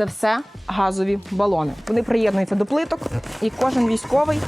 Це все газові балони. Вони приєднуються до плиток, і кожен військовий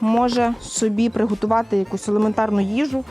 може собі приготувати якусь елементарну їжу.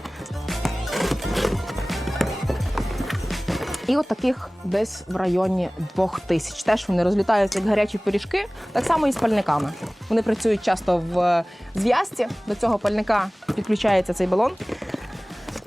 І от таких десь в районі двох тисяч. Теж вони розлітаються як гарячі пиріжки, так само і з пальниками. Вони працюють часто в зв'язці. До цього пальника підключається цей балон.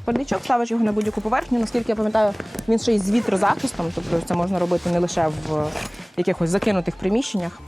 Пальничок ставиш його на будь-яку поверхню. Наскільки я пам'ятаю, він ще й з вітрозахистом, тобто це можна робити не лише в якихось закинутих приміщеннях.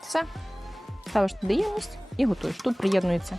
Все. Ставиш туди ємність і готуєш. Тут приєднується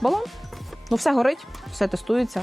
балон. Ну, все горить, все тестується,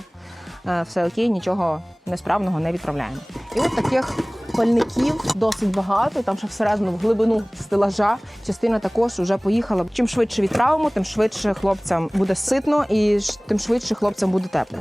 е, все окей, нічого несправного не відправляємо. І от таких пальників досить багато. Там ще всередину в глибину стелажа. Частина також вже поїхала. Чим швидше відправимо, тим швидше хлопцям буде ситно і тим швидше хлопцям буде тепло.